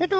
えっと、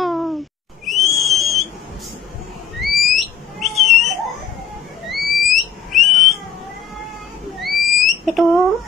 えっと、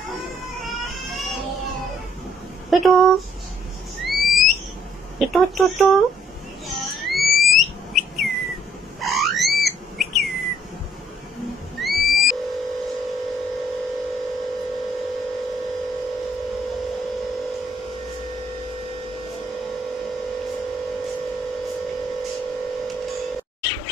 えっと、えっと、えっと、えっと、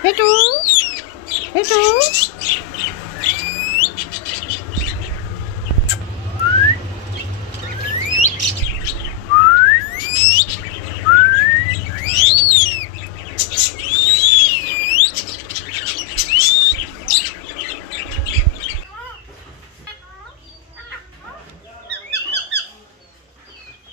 黑土黑土